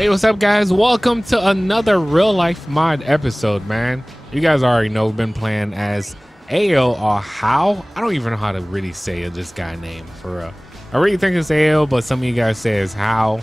Hey, what's up, guys? Welcome to another real life mod episode, man. You guys already know been playing as Ao or How. I don't even know how to really say this guy name for real. I really think it's Ao, but some of you guys say it's How.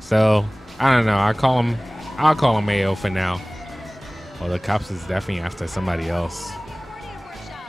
So I don't know. I call him. I'll call him Ao for now. Well, the cops is definitely after somebody else.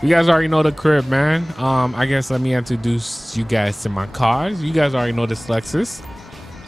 You guys already know the crib, man. Um, I guess let me introduce you guys to my cars. You guys already know this Lexus.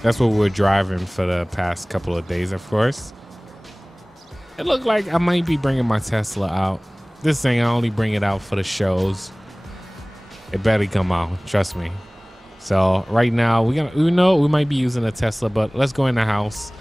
That's what we're driving for the past couple of days, of course. It looked like I might be bringing my Tesla out. This thing, I only bring it out for the shows. It better come out, trust me. So right now, we gonna we know we might be using a Tesla, but let's go in the house.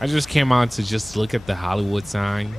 I just came out to just look at the Hollywood sign.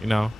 You know,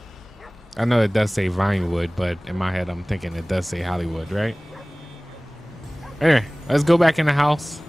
I know it does say Vinewood, but in my head, I'm thinking it does say Hollywood, right? Anyway, let's go back in the house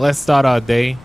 let's start our day.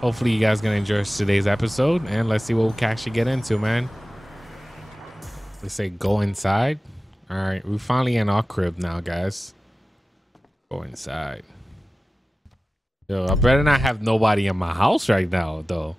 Hopefully you guys gonna enjoy today's episode and let's see what we can actually get into, man. They say go inside. All right, we're finally in our crib now, guys. Go inside. Yo, I better not have nobody in my house right now, though.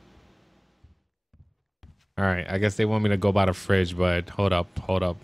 All right, I guess they want me to go by the fridge, but hold up, hold up.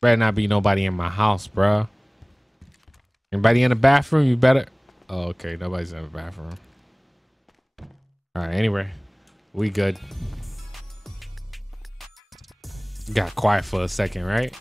Better not be nobody in my house, bruh. Anybody in the bathroom? You better. Oh, okay. Nobody's in the bathroom. All right. Anyway, we good. Got quiet for a second, right?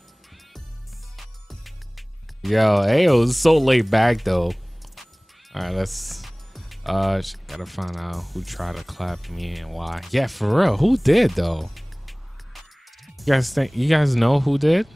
Yo, hey, it was so laid back though. All right, let's. Uh, gotta find out who tried to clap me and why. Yeah, for real, who did though? You guys think? You guys know who did?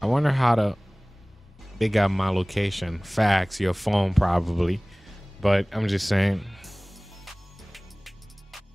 I wonder how to they got my location. Fax, your phone probably. But I'm just saying.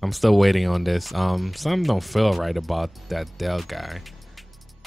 I'm still waiting on this. Um, some don't feel right about that Dell guy.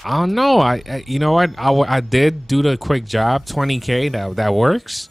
I don't know. I, I you know what? I, I did do the quick job, 20k. That that works.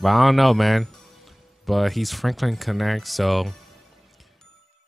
But I don't know, man. But he's Franklin Connect, so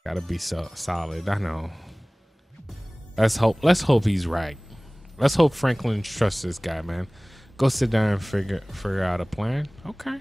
gotta be so solid. I know. Let's hope. Let's hope he's right. Let's hope Franklin trusts this guy, man. Go sit down and figure figure out a plan. Okay.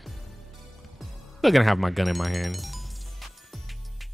Still gonna have my gun in my hand.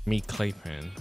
Meet Claypen.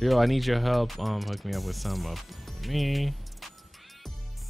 Yo, I need your help. Um, hook me up with some of me.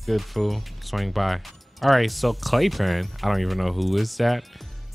Good fool. Swing by. All right, so Claypen. I don't even know who is that.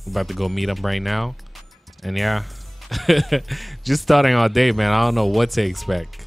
I'm about to go meet him right now. And yeah, just starting all day, man. I don't know what to expect.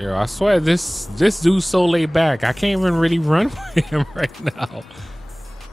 Yo, I swear this this dude's so laid back. I can't even really run with him right now.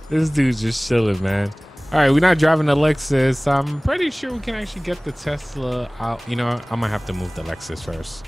This dude's just chilling, man. All right, we're not driving the Lexus. I'm pretty sure we can actually get the Tesla out. You know, I'm gonna have to move the Lexus first.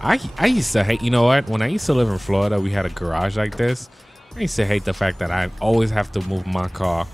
I I used to hate. You know what? When I used to live in Florida, we had a garage like this. I used to hate the fact that I always have to move my car.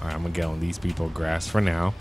All right, I'm gonna get on these people grass for now.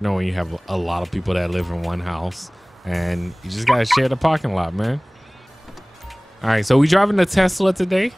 Knowing you have a lot of people that live in one house and you just gotta share the parking lot, man. All right, so we driving the Tesla today.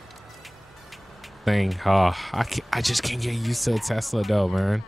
Thing, oh, I can I just can't get used to a Tesla though, man.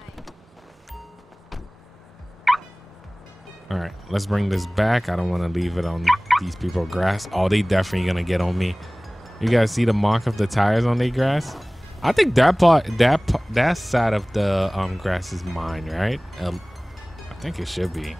All right, let's bring this back. I don't want to leave it on these people grass. Oh, they definitely gonna get on me. You guys see the mark of the tires on their grass? I think that part, that that side of the um, grass is mine, right? Um, think it should be.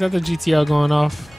That the GTL going off?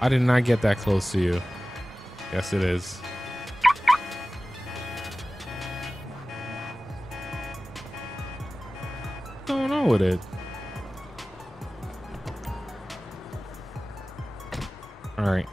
I did not get that close to you. Yes, it is. Going on with it? All right.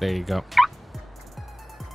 There you go.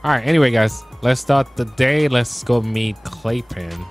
All right, anyway, guys, let's start the day. Let's go meet Claypen.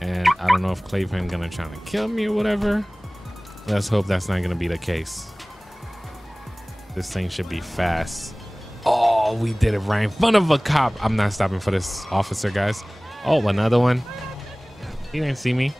And I don't know if Claypen gonna try to kill me or whatever. Let's hope that's not gonna be the case. This thing should be fast. Oh, we did it right in front of a cop. I'm not stopping for this officer, guys. Oh, another one. He didn't see me.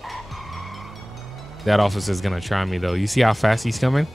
That officer's gonna try me though. You see how fast he's coming?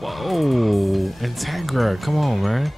Whoa, Integra, come on, man.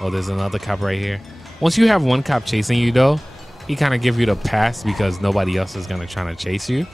Oh, there's another cop right here. Once you have one cop chasing you, though, he kind of give you the pass because nobody else is gonna try to chase you.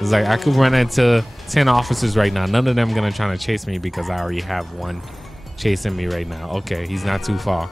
It's like I could run into 10 officers right now. None of them gonna try to chase me because I already have one chasing me right now. Okay, he's not too far.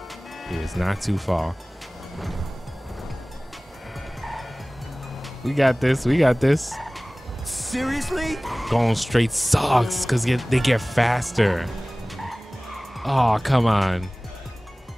He is not too far. We got this. We got this. Seriously? Going straight sucks because they get faster. Oh, come on.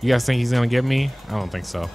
You guys think he's to get me? I don't think so.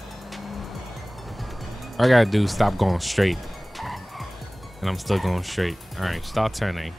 I got to do stop going straight. And I'm still going straight. All right, stop turning.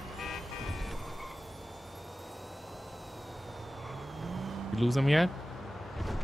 You lose him yet?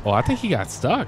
Oh, I think he got stuck.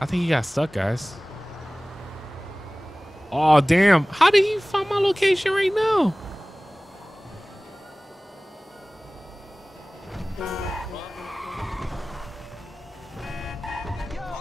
I think he got stuck, guys. Oh, damn. How did he find my location right now?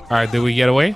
All right, did we get away?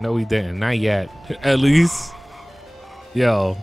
No, we didn't. Not yet. At least. Yo,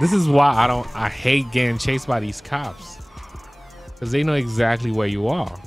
this is why I don't, I hate getting chased by these cops. Because they know exactly where you are.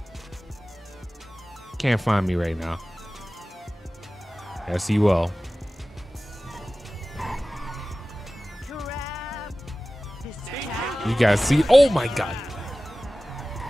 Can't find me right now. Yes, he will. You guys see? Oh my god.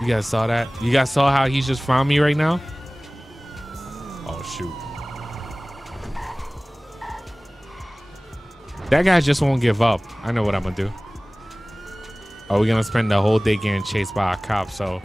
You guys saw that? You guys saw how he just found me right now? Shoot. That guy just won't give up. I know what I'm gonna do. Oh, we're gonna spend the whole day getting chased by a cop, so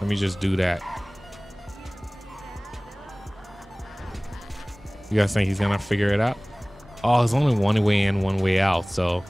let me just do that. You guys think he's gonna figure it out? Oh, there's only one way in, one way out, so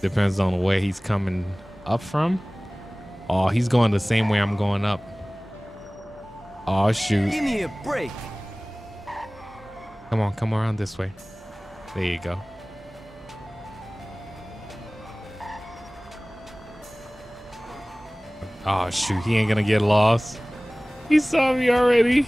depends on where he's coming up from. Oh, he's going the same way I'm going up. Oh shoot. Give me a break. Come on, come around this way. There you go. Oh shoot, he ain't gonna get lost. He saw me already.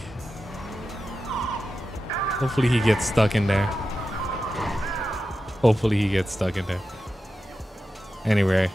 Hopefully he gets stuck in there. Hopefully he gets stuck in there. Anyway,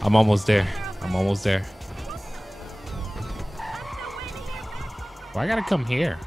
I'm almost there. I'm almost there. Why I gotta come here?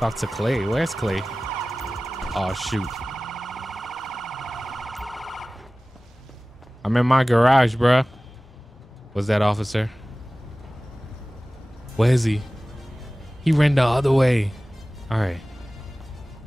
Talk to Clay. Where's Clay? Oh shoot. I'm in my garage, bruh. Was that officer? Where is he? He ran the other way. All right.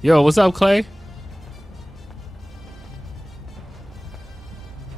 Yo, what's up, Clay?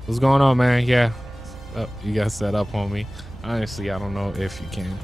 What's going on, man? Yeah. Oh, you got set up on me. Honestly, I don't know if you can.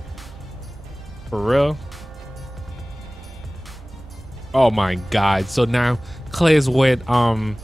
For real? Oh my god. So now Clay is with um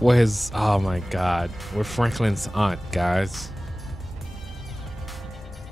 with his oh my god. With Franklin's aunt, guys.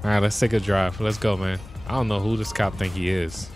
Alright, let's take a drive. Let's go, man. I don't know who this cop think he is.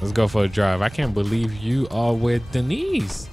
Let's go for a drive. I can't believe you are with Denise.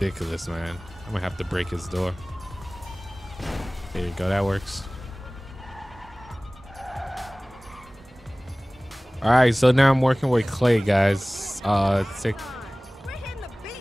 Ridiculous, man. I'm gonna have to break his door. There you go. That works. All right, so now I'm working with Clay, guys. Uh, take,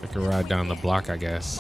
take a ride down the block, I guess.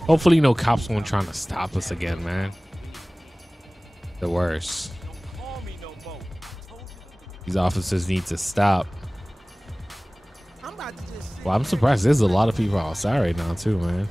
Hopefully, no cops won't trying to stop us again, man. The worst. These officers need to stop. Well, I'm surprised. There's a lot of people outside right now, too, man.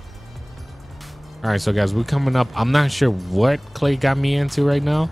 All right, so guys, we're coming up. I'm not sure what Clay got me into right now.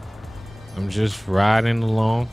I'm just riding along.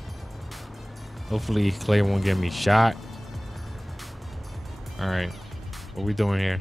Hopefully Clay won't get me shot. All right. What we doing here?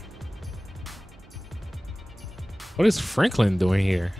What is Franklin doing here?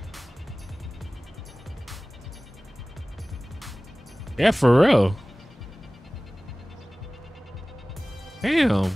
Yeah, for real. Damn.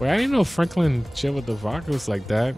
Wait, I didn't know Franklin chill with the Vagos like that.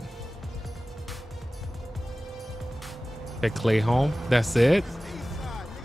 Take Clay home. That's it.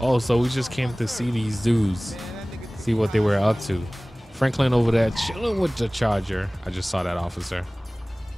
Oh, so we just came to see these dudes, see what they were up to. Franklin over there chilling with the Charger. I just saw that officer.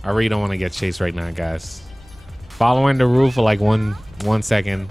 I really don't want to get chased right now, guys. Following the roof for like one one second.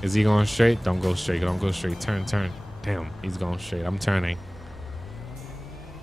Is he going straight? Don't go straight. Don't go straight. Turn, turn. Damn, he's going straight. I'm turning.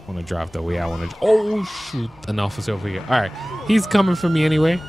Want to drive the way I want to. Oh shoot, an officer over here. All right, he's coming for me anyway.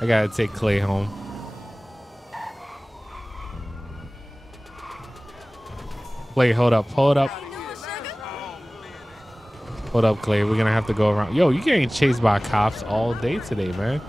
I gotta take Clay home. Clay, hold up, hold up. Hold up, Clay. We're gonna have to go around. Yo, you getting chased by cops all day today, man.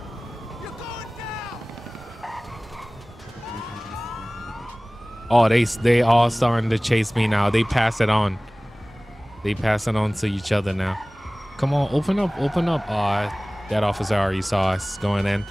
Oh, they they all starting to chase me now. They pass it on. They pass it on to each other now. Come on, open up, open up. Oh, that officer already saw us going in.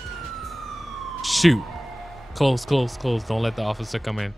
Shoot. Close, close, close. Don't let the officer come in.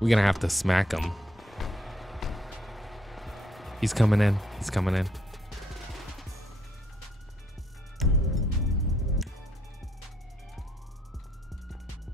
We're gonna have to smack him. He's coming in. He's coming in.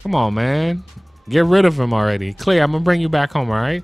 Come on, man. Get rid of him already. Clay, I'm gonna bring you back home, all right?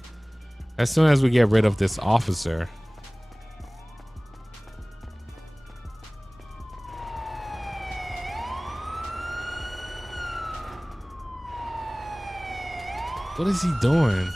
As soon as we get rid of this officer. What is he doing?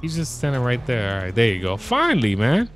He's just standing right there. All right, there you go. Finally, man.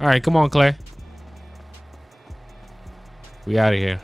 All right, come on, Clay. We out of here.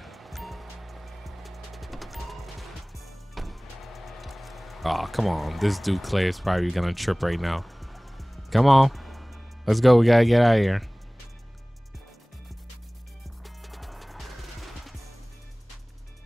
This dude Clay is probably gonna trip right now. Come on. Let's go. We gotta get out of here.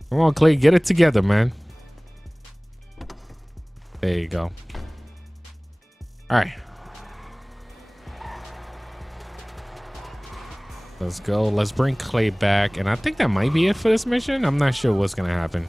Come on, Clay. Get it together, man. There you go. All right. Let's go. Let's bring Clay back. And I think that might be it for this mission. I'm not sure what's going to happen.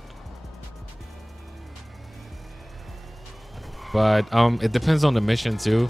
But um, it depends on the mission too.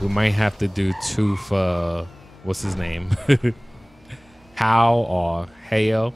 We might have to do two for what's his name, How or Hail.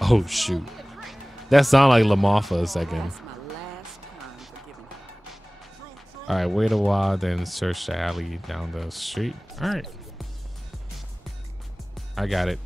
Oh shoot, that sounded like Lamar for a second. All right, wait a while, then search the alley down the street. All right, I got it.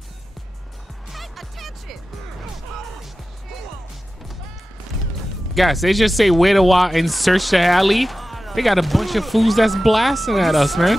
Guys, they just say wait a while and search the alley. They got a bunch of fools that's blasting at us, man.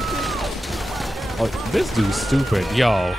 Oh, this dude's stupid. Yo.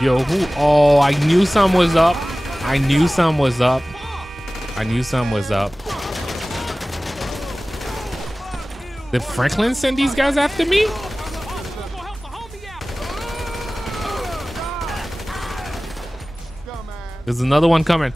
Yo, who? Oh, I knew some was up. I knew some was up. I knew some was up. Did Franklin send these guys after me? There's another one coming.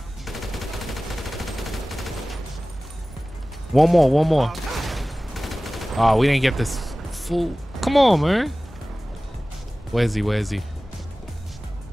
One more, one more. Oh, we didn't get this fool. Come on, man. Where's he? Where's he?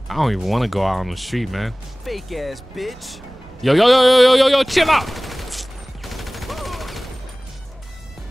I don't even want to go out on the street, man. Fake ass bitch. Yo, yo, yo, yo, yo, yo, yo, chill out.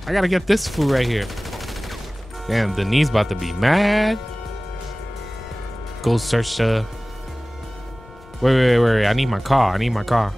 I gotta get this fool right here. Damn, Denise about to be mad. Go search the. Wait, wait, wait, wait. I need my car. I need my car.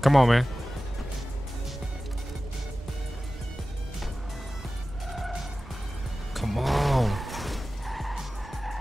Come on, man.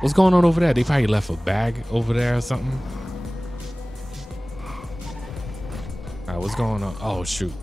What's going on over there? They probably left a bag over there or something. All right, what's going on? Oh, shoot.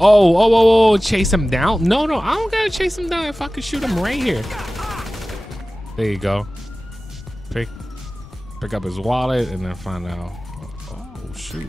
Oh, oh, oh, oh, oh, chase him down? No, no, I don't gotta chase him down if I could shoot him right here. There you go. Pick, pick up his wallet and then find out. Oh, shoot.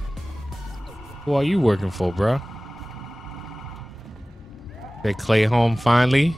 Who are you working for, bro? They Clay home finally.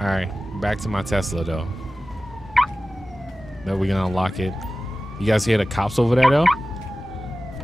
All right, back to my Tesla though. No, we're gonna unlock it. You guys hear the cops over there though?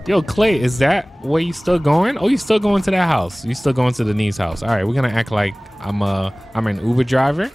Yo, Clay, is that where you still going? Oh, you still going to that house? You still going to Denise's house? All right, we're gonna act like I'm a I'm an Uber driver,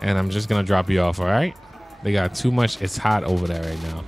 and I'm just gonna drop you off. All right? They got too much. It's hot over there right now.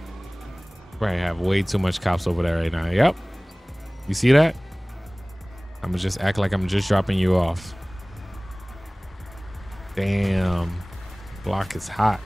Right, have way too much cops over there right now. Yep. You see that? I'm gonna just act like I'm just dropping you off. Damn. Block is hot.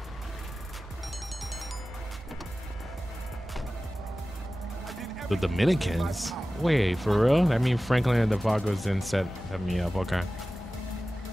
The Dominicans? Wait, for real? I mean, Franklin and the Vagos didn't set, me up. Okay.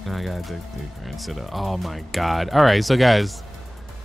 Now I gotta dig deeper into the. Oh my god. All right, so guys,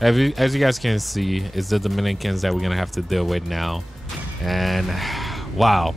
as you, as you guys can see, it's the Dominicans that we're gonna have to deal with now. And wow,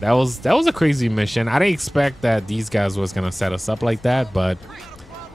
that was that was a crazy mission. I didn't expect that these guys was gonna set us up like that, but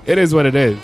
it is what it is.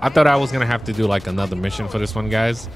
I thought I was gonna have to do like another mission for this one, guys,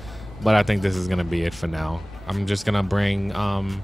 but I think this is gonna be it for now. I'm just gonna bring um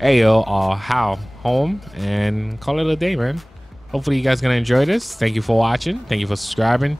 Ayo or How home and call it a day, man. Hopefully you guys gonna enjoy this. Thank you for watching. Thank you for subscribing.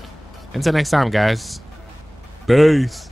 Until next time, guys. Peace.